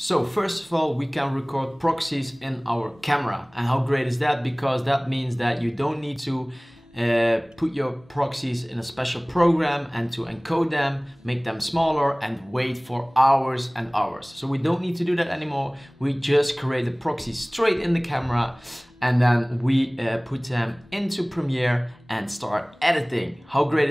So first of all, we can record proxies in our camera. And how great is that? Because that means that you don't need to uh, put your proxies in a special program and to encode them, make them smaller and wait for hours and hours. So we don't need to do that anymore. We just create the proxy straight in the camera and then we uh, put them into Premiere and start editing. How great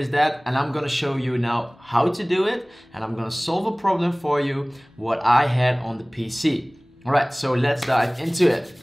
is that? And I'm gonna show you now how to do it and I'm gonna solve a problem for you what I had on the PC. All right, so let's dive into it.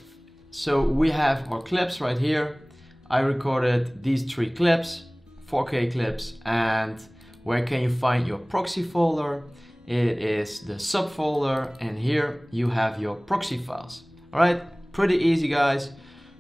So we have our clips right here. I recorded these three clips, 4K clips, and where can you find your proxy folder? It is the subfolder and here you have your proxy files. All right, pretty easy guys.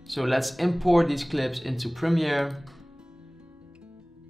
So let's import these clips into Premiere.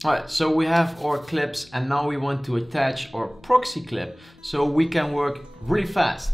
Alright, so we have our clips and now we want to attach our proxy clip so we can work really fast.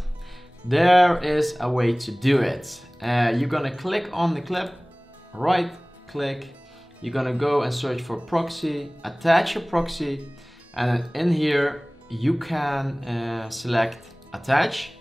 There is a way to do it. Uh, you're gonna click on the clip, right click, you're gonna go and search for proxy, attach your proxy, and in here you can uh, select attach,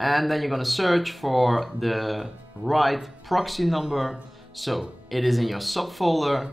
and then you're gonna search for the right proxy number. So it is in your subfolder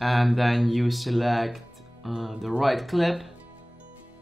and then you select uh, the right clip.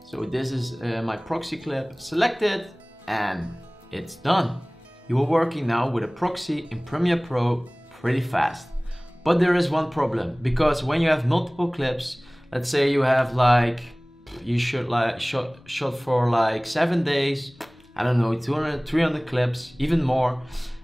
So this is uh, my proxy clip, select it and it's done. You are working now with a proxy in Premiere Pro pretty fast. But there is one problem because when you have multiple clips, let's say you have like, you should like shot, shot for like seven days, I don't know, 200, 300 clips, even more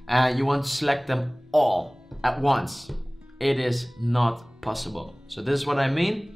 and you want to select them all at once. It is not possible. So this is what I mean.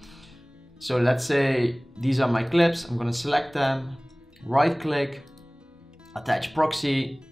So let's say these are my clips. I'm gonna select them, right click, attach proxy,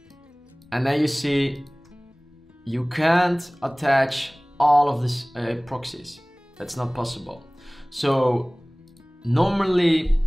and then you see you can't attach all of these uh, proxies. That's not possible. So normally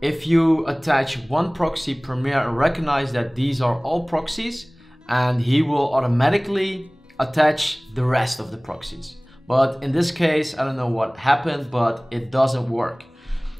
if you attach one proxy, Premiere recognize that these are all proxies and he will automatically attach the rest of the proxies. But in this case, I don't know what happened, but it doesn't work.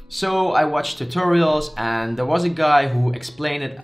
So I watched tutorials and there was a guy who explained it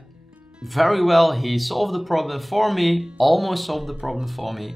very well. He solved the problem for me, almost solved the problem for me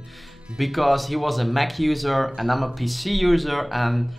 because he was a Mac user and I'm a PC user and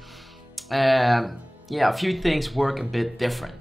um, yeah, a few things work a bit different.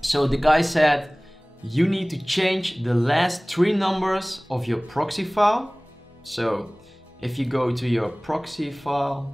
So the guy said, you need to change the last three numbers of your proxy file. So if you go to your proxy file,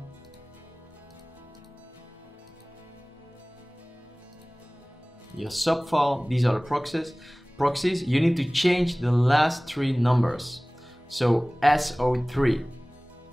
your sub file, these are the proxies, proxies, you need to change the last three numbers. So SO3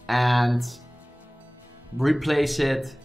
and replace it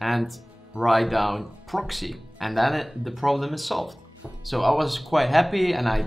and write down proxy and then it, the problem is solved. So I was quite happy and I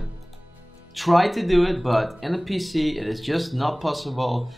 tried to do it, but in a PC it is just not possible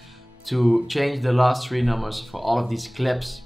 to change the last three numbers for all of these clips.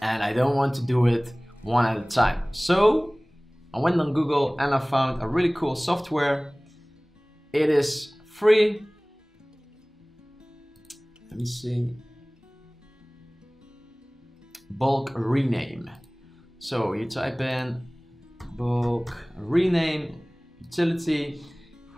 And I don't want to do it one at a time. So I went on Google and I found a really cool software. It is free. Let me see. Bulk rename. So you type in bulk rename utility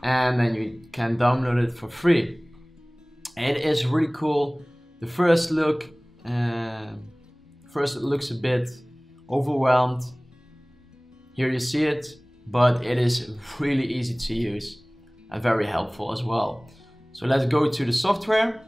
and then you can download it for free. It is really cool. The first look, uh, first it looks a bit overwhelmed. Here you see it, but it is really easy to use and very helpful as well. So let's go to the software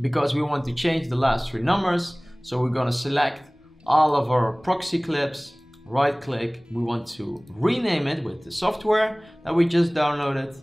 because we want to change the last three numbers. So we're gonna select all of our proxy clips right click, we want to rename it with the software that we just downloaded.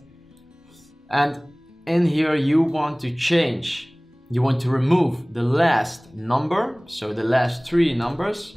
And in here you want to change, you want to remove the last number, so the last three numbers,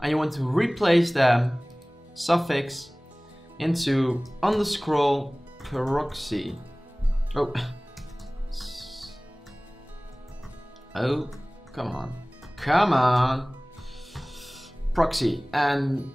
and you want to replace the suffix into underscore proxy. Oh. Oh, come on. Come on. Proxy. And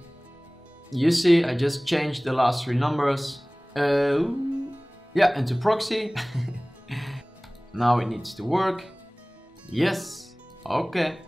you see I just changed the last three numbers. Uh, yeah into proxy. Now it needs to work. Yes. Okay.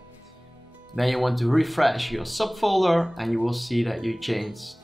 Then you want to refresh your subfolder and you will see that you changed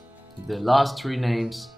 the last three names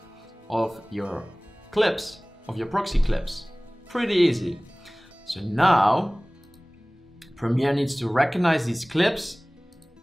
of your clips, of your proxy clips. Pretty easy. So now Premiere needs to recognize these clips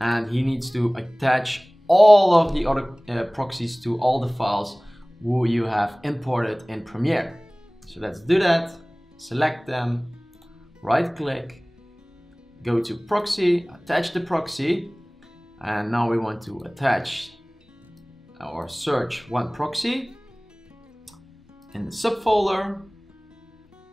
and he needs to attach all of the other uh, proxies to all the files who you have imported in Premiere. So let's do that. Select them, right click, go to proxy, attach the proxy, and now we want to attach or search one proxy in the subfolder.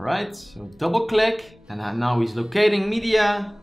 Right, so double click and now he's locating media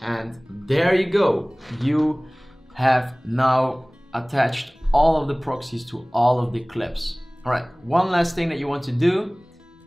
and there you go. You have now attached all of the proxies to all of the clips. All right, one last thing that you want to do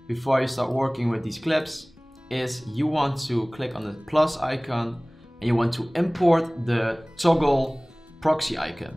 before you start working with these clips is you want to click on the plus icon and you want to import the toggle proxy icon.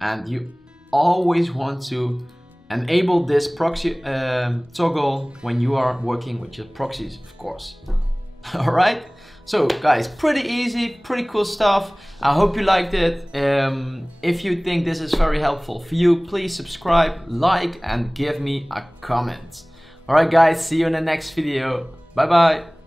And you always want to enable this proxy um, toggle when you are working with your proxies, of course. All right. So guys, pretty easy, pretty cool stuff. I hope you liked it. Um, if you think this is very helpful for you, please subscribe, like, and give me a comment. All right guys, see you in the next video. Bye bye.